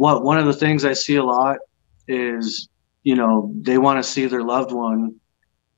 what one of the things I see a lot is, you know, they want to see their loved one.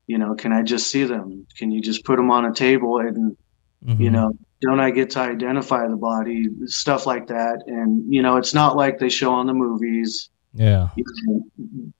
You know, can I just see them? Can you just put them on a table and, you Mhm. know, don't I get to identify the body? Stuff like that. And, you know, it's not like they show on the movies. Yeah. You know,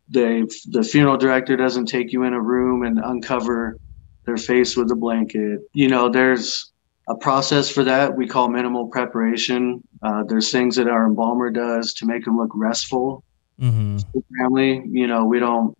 They, the funeral director doesn't take you in a room and uncover their face with a blanket. You know, there's a process for that we call minimal preparation. Uh, there's things that our embalmer does to make them look restful. Mhm. Family, you know, we don't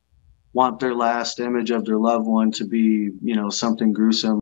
want their last image of their loved one to be, you know, something gruesome.